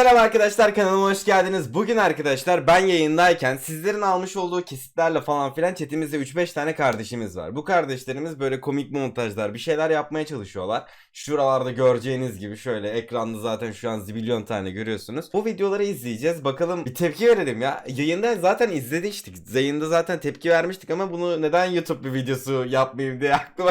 Selam arkadaşlar kanalıma hoş geldiniz. Bugün arkadaşlar ben yayındayken sizlerin almış olduğu kesitlerle falan filan chatimizde 3-5 tane kardeşimiz var. Bu kardeşlerimiz böyle komik montajlar bir şeyler yapmaya çalışıyorlar. Şuralarda göreceğiniz gibi şöyle ekranda zaten şu an zibilyon tane görüyorsunuz. Bu videoları izleyeceğiz. Bakalım bir tepki verelim ya. Yayında zaten izlemiştik. Yayında zaten tepki vermiştik ama bunu neden YouTube bir videosu yapmayayım diye aklıma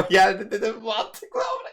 geldi dedim. Mantıklı ama.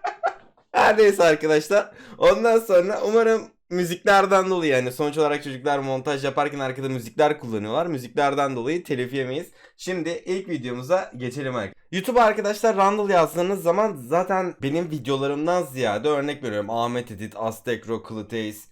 Her neyse arkadaşlar. Ondan sonra umarım müziklerden dolayı yani sonuç olarak çocuklar montaj yaparken arkada müzikler kullanıyorlar. Müziklerden dolayı telif yemeyiz. Şimdi ilk videomuza geçelim arkadaşlar. YouTube arkadaşlar Randall yazdığınız zaman zaten benim videolarımdan ziyade örnek veriyorum. Ahmet Edit, Aztekro, Kluteis,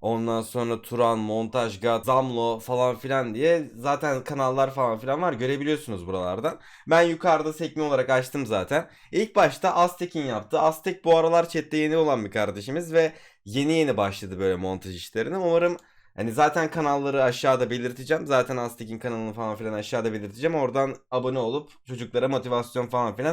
Ondan sonra Turan, Montaj, God, Zamlo falan filan diye zaten kanallar falan filan var. Görebiliyorsunuz buralardan. Ben yukarıda sekme olarak açtım zaten. İlk başta Aztek'in yaptı. Aztek bu aralar chatte yeni olan bir kardeşimiz ve yeni yeni başladı böyle montaj işlerine. Umarım Hani zaten kanalları aşağıda belirteceğim. Zaten Aztek'in kanalını falan filan aşağıda belirteceğim. Oradan abone olup çocuklara motivasyon falan filan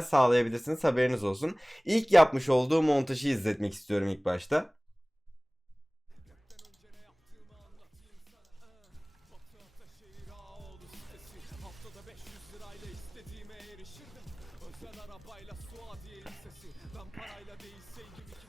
sağlayabilirsiniz. Haberiniz olsun. İlk yapmış olduğu montajı izletmek istiyorum ilk başta.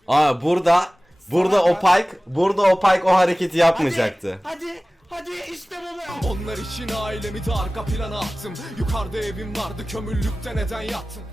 Aa burada burada o Pike burada o Pike o hareketi yapmayacaktı. Hadi, hadi işte bu. Onlar için ailemi de arka plana attım Yukarıda evim vardı kömürlükte neden yattım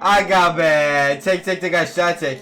Aga be. Çek çek çek aşağı çek.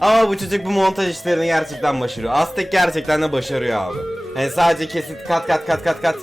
Ama bu çocuk bu montaj işlerini gerçekten başarıyor. Aztek gerçekten de başarıyor abi. Yani sadece kesit kat kat kat kat kat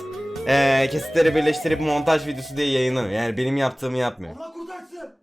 eee kesitleri birleştirip montaj videosu diye yayınlamıyor. Yani benim yaptığımı yapmıyor. Allah kurtarsın.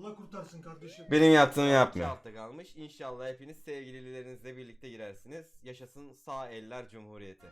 Allah kurtarsın kardeşim. Benim yaptığımı yapmıyor. hafta kalmış. İnşallah hepiniz sevgililerinizle birlikte girersiniz. Yaşasın sağ eller cumhuriyeti.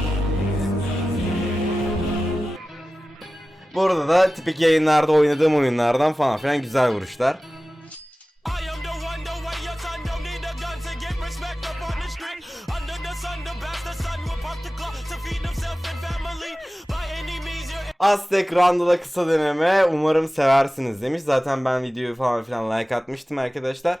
Clock to feed himself and family. By any means, you're Aztek Randall'a kısa deneme umarım seversiniz demiş. Zaten ben videoyu falan filan like atmıştım arkadaşlar.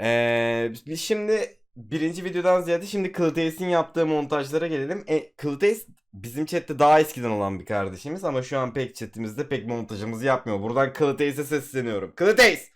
Ee, şimdi birinci videodan ziyade şimdi Kılıteis'in yaptığı montajlara gelelim. E, Kılıteis bizim chatte daha eskiden olan bir kardeşimiz ama şu an pek chatimizde pek montajımızı yapmıyor. Buradan Kılıteis'e sesleniyorum. Kılıteis!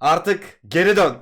Artık geri dön.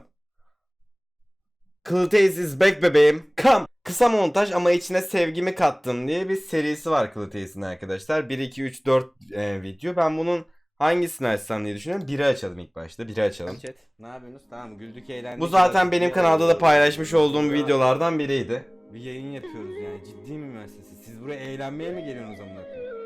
Kılıteis is back bebeğim. Come. Kısa montaj ama içine sevgimi kattım diye bir serisi var Kılıteis'in arkadaşlar. 1, 2, 3, 4 e, video. Ben bunun hangisini açsam diye düşünüyorum. Biri açalım ilk başta. Biri açalım. Chat. Ne yapıyorsunuz? Tamam güldük eğlendik. Bu zaten benim kanalda da paylaşmış olduğum videolardan biriydi. Bir yayın yapıyoruz yani ciddi mi müessese? Siz buraya eğlenmeye mi geliyorsunuz amına koyayım?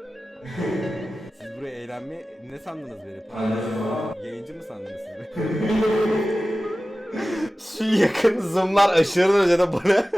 Siz buraya eğlenmeye ne sandınız beni? Yayıncı mı sandınız siz beni? Şu yakın zoomlar aşırı derecede bana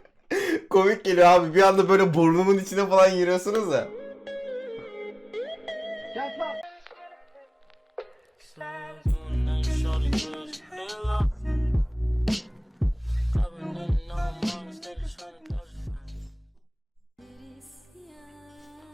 komik geliyor abi. Bir anda böyle burnumun içine falan giriyorsunuz ya.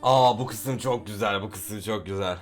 Aa bu kısım çok güzel. Bu kısım çok güzel.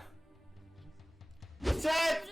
Yüreğim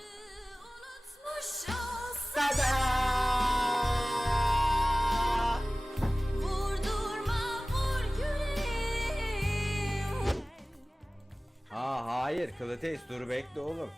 Ha hayır Klateis dur bekle oğlum.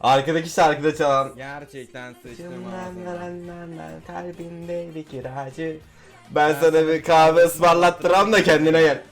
Arkadaki şarkıda çalan Gerçekten sıçtım ağzına Kalbinde bir kiracı Ben sana bir kahve ısmarlattıram da kendine gel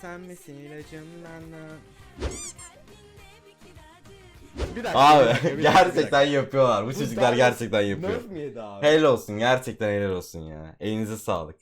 Sen misin ilacım lan lan Bir dakika. Abi gerçekten yapıyorlar bu çocuklar gerçekten yapıyor Nerf mi yedi abi? Helal olsun gerçekten helal olsun ya Elinize sağlık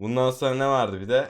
Bundan sonra ne vardı bir de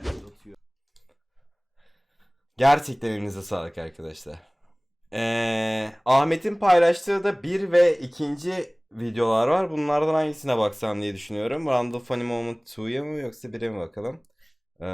Gerçekten elinize sağlık arkadaşlar Ee, Ahmet'in paylaştığı da bir ve ikinci videolar var. Bunlardan hangisine baksam diye düşünüyorum. Randall Funny Moment 2'ya mı yoksa 1'e mi bakalım? Ee,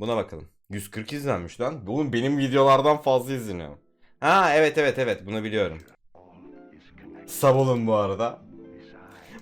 Buna bakalım. 140 izlenmiş lan. Oğlum benim videolardan fazla izleniyor. Ha evet evet evet bunu biliyorum. Sab olun bu arada.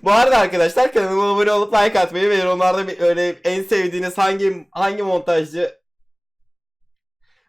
Bu arada arkadaşlar kanalıma abone olup like atmayı ve yorumlarda bir öyle en sevdiğiniz hangi hangi montajcı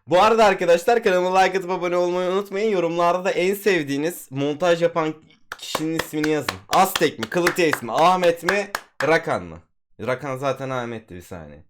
Bu arada arkadaşlar kanalıma like atıp abone olmayı unutmayın. Yorumlarda da en sevdiğiniz montaj yapan kişinin ismini yazın. Aztek mi? Kılıtiye ismi? Ahmet mi? Rakan mı? Rakan zaten Ahmet'ti bir saniye.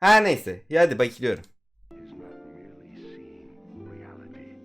Her neyse. Ya hadi bekliyorum. is not merely seeing reality,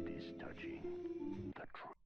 it is touching the truth.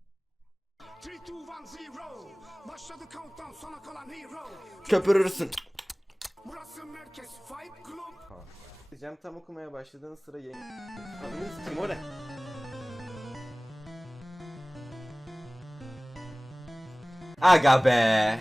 3, 2, 1, 0 Başladı countdown sona kalan hero Köpürürsün. Burası merkez Fight Club Diyeceğim tam okumaya başladığın sıra yayın. Adınız kim o ne? Aga be.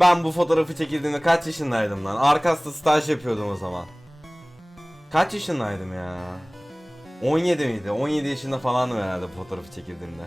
Ben bu fotoğrafı çekildiğimde kaç yaşındaydım lan? Arkas'ta staj yapıyordum o zaman. Kaç yaşındaydım ya? 17 miydi? 17 yaşında falandım herhalde bu fotoğrafı çekildiğimde.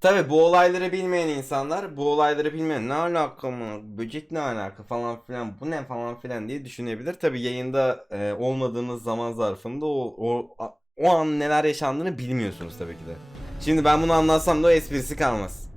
Tabi bu olayları bilmeyen insanlar bu olayları bilmeyen ne alaka mı böcek ne alaka falan filan bu ne falan filan diye düşünebilir. Tabi yayında e, olmadığınız zaman zarfında o, o, o an neler yaşandığını bilmiyorsunuz tabii ki de. Şimdi ben bunu anlatsam da o esprisi kalmaz.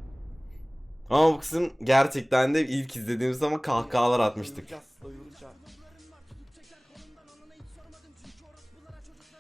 Ama bu kısım gerçekten de ilk izlediğimiz zaman kahkahalar atmıştık.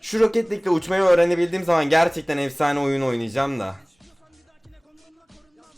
Şu roketlikle uçmayı öğrenebildiğim zaman gerçekten efsane oyun oynayacağım da.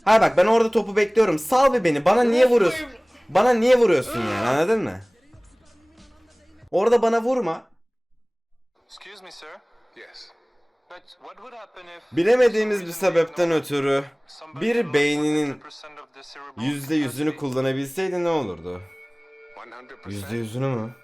Ha bak ben orada topu bekliyorum. Sal bir beni. Bana niye vuruyorsun? Bana niye vuruyorsun yani anladın mı? Orada bana vurma. Excuse me, sir. Yes. Bilemediğimiz bir sebepten ötürü bir beyninin 100% of the cerebral yüzde yüzünü kullanabilseydi ne olurdu? 100%. Yüzde yüzünü mü?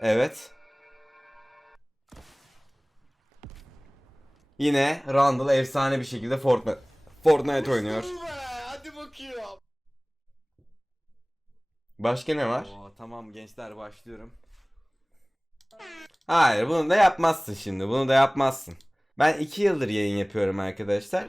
Evet. Yine Randall efsane bir şekilde Fortnite, Fortnite oynuyor. Hadi. Başka ne var? tamam gençler başlıyorum. Hayır bunu da yapmazsın şimdi. Bunu da yapmazsın. Ben 2 yıldır yayın yapıyorum arkadaşlar.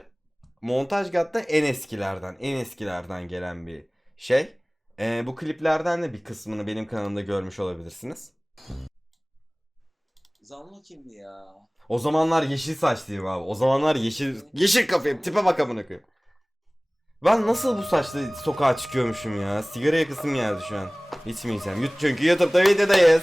Montaj God'da en eskilerden, en eskilerden gelen bir şey. Ee, bu kliplerden de bir kısmını benim kanalımda görmüş olabilirsiniz. Zanlı kimdi ya? O zamanlar yeşil saçlıyım abi. O zamanlar yeşil yeşil kafayım. Tipe bak amına koyayım. Ben nasıl bu saçla sokağa çıkıyormuşum ya? Sigara yakasım geldi şu an. İçmeyeceğim. Yut çünkü YouTube'da videodayız.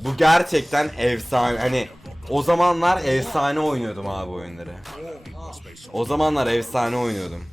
Bu gerçekten efsane. Hani o zamanlar efsane oynuyordum abi oyunları. O zamanlar efsane oynuyordum.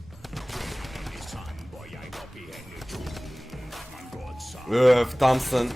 Öf Thompson.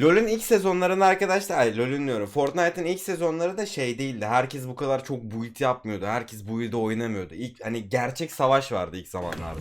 LoL'ün ilk sezonlarında arkadaşlar, ay LoL'ün diyorum. Fortnite'ın ilk sezonları da şey değildi. Herkes bu kadar çok build yapmıyordu. Herkes build'de oynamıyordu. İlk hani gerçek savaş vardı ilk zamanlarda.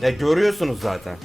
Ya görüyorsunuz zaten.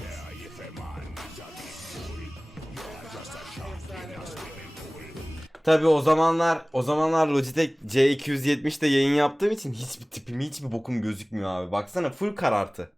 Tabi o zamanlar o zamanlar Logitech C270'de yayın yaptığım için hiçbir tipim hiçbir bokum gözükmüyor abi. Baksana full karartı.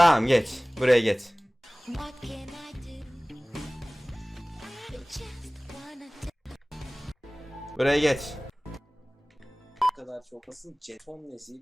Tamam geç. Buraya geç. Buraya geç. Kadar çok asıl jeton nezil.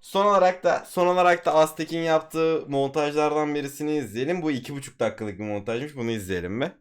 Son olarak da son olarak da Aztek'in yaptığı montajlardan birisini izleyelim. Bu iki buçuk dakikalık bir montajmış. Bunu izleyelim mi?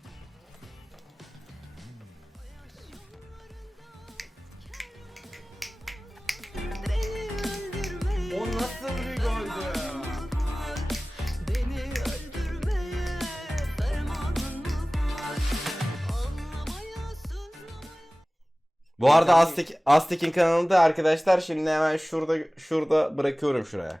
Bu arada Aztek, Aztek'in kanalında arkadaşlar şimdi hemen şurada şurada bırakıyorum şuraya.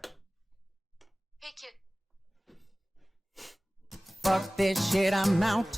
Peki. Fuck this shit, I'm out.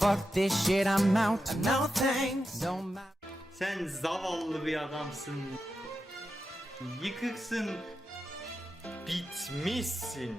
Fuck this shit, I'm out. No thanks. Don't. Sen zavallı bir adamsın. Yıkıksın. Bitmişsin.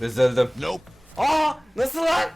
Üzüldüm. Nope. Aa nasıl lan?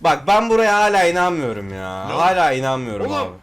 Bak ben buraya hala inanmıyorum ya. Hala inanmıyorum Oğlum. abi.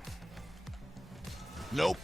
Nope.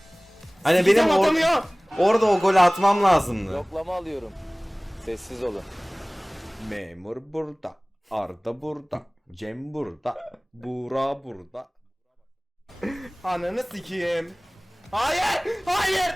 Hani benim or- orada o golü atmam lazımdı. Yoklama alıyorum. Sessiz olun. Memur burada. Arda burada. Cem burada. Buğra burada. Ananı sikeyim. Hayır! Hayır!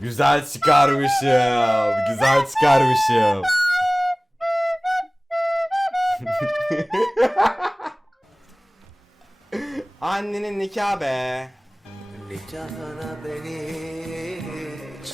Güzel çıkarmışım. Güzel çıkarmışım. Annenin nikahı be. Nikahına beni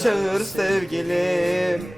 Çağır sevgilim.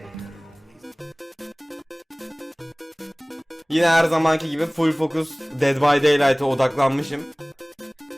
Yine her zamanki gibi full focus Dead by Daylight'a odaklanmışım.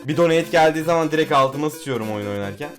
Bir donate geldiği zaman direkt altıma sıçıyorum oyun oynarken.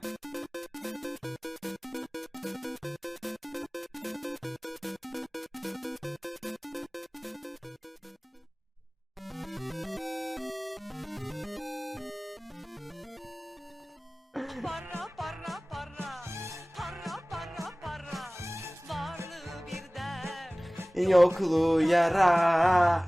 Yokluğu yara.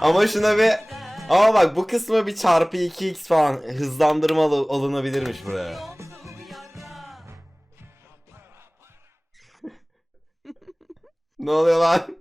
Ama şuna bir... Ama bak bu kısma bir çarpı 2x falan hızlandırma al- alınabilirmiş buraya. Ne oluyor lan?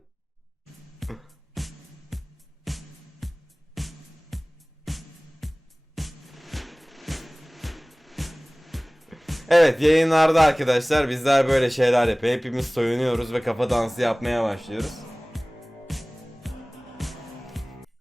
Evet yayınlarda arkadaşlar bizler böyle şeyler yapıyor. Hepimiz soyunuyoruz ve kafa dansı yapmaya başlıyoruz.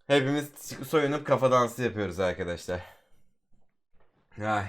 Hepimiz soyunup kafa dansı yapıyoruz arkadaşlar. Ay.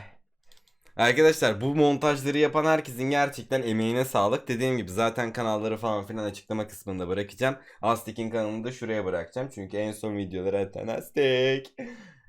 Arkadaşlar bu montajları yapan herkesin gerçekten emeğine sağlık. Dediğim gibi zaten kanalları falan filan açıklama kısmında bırakacağım. Aztek'in kanalını da şuraya bırakacağım. Çünkü en son videoları atan Aztek.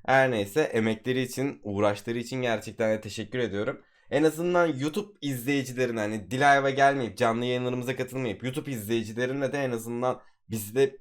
Her neyse emekleri için, uğraşları için gerçekten de teşekkür ediyorum. En azından YouTube izleyicilerine hani Dilayva gelmeyip canlı yayınlarımıza katılmayıp YouTube izleyicilerine de en azından bizde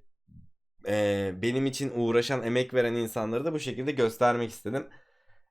e, benim için uğraşan, emek veren insanları da bu şekilde göstermek istedim.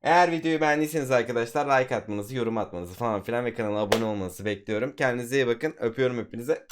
Eğer videoyu beğendiyseniz arkadaşlar like atmanızı, yorum atmanızı falan filan ve kanala abone olmanızı bekliyorum. Kendinize iyi bakın. Öpüyorum hepinize.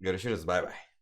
Görüşürüz. Bay bay.